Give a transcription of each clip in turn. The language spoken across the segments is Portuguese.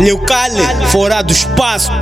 Leucale, fora do espaço.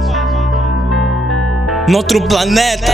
Noutro planeta.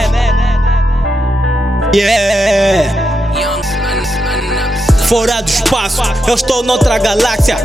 Yeah. Fora do espaço, eu estou noutra galáxia.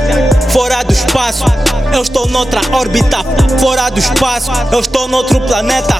Fora do espaço, eu estou noutra órbita. Fora do espaço, eu estou noutro planeta.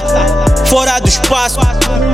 Fora do espaço,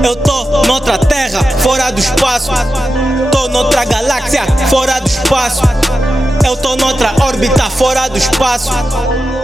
eu estou noutra terra. Fora do espaço, estou noutra galáxia. Fora do espaço, eu estou noutra órbita. Fora do espaço,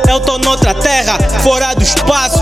eu estou noutra terra. Fora do espaço.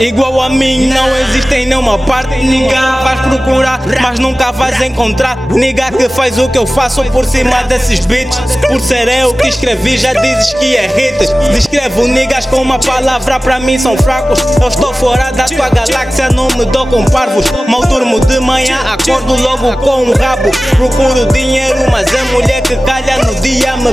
Igual a mim, não existe em nenhuma parte. Ninguém vai procurar, mas nunca vais encontrar. Niga que faz o que eu faço por cima desses beats. Por ser eu que escrevi, já dizes que é hit. Descrevo niggas com uma palavra, pra mim são fracos. Eu estou fora da tua galáxia, não me dou com parvos. Mal durmo de manhã, acordo logo com um rabo. Procuro dinheiro, mas é mulher que calha no dia. Me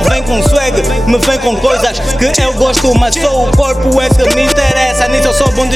vem com swag, me vem com coisas que eu gosto, mas só o corpo é que me interessa. Nisso eu sou bom de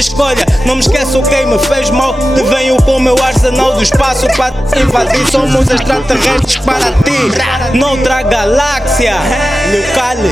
Não me esqueço quem me fez mal. Te venho com o meu arsenal do espaço para te invadir. Somos extraterrestres para ti. Noutra galáxia, Lucale,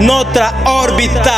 noutra órbita,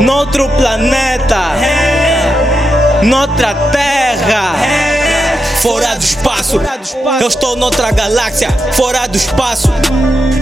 noutro planeta, noutra terra fora do espaço. Eu estou noutra galáxia, fora do espaço.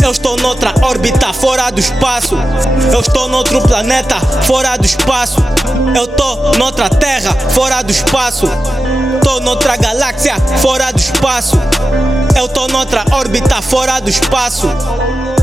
Eu estou noutra órbita, fora do espaço. Eu estou noutro planeta, fora do espaço. Eu estou noutra terra, fora do espaço. Estou noutra galáxia, fora do espaço. Eu estou noutra órbita, fora do espaço.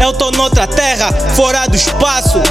Eu estou noutra terra, fora do espaço.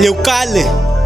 Leucale.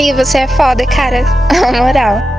Ali, você é foda, cara. Na moral.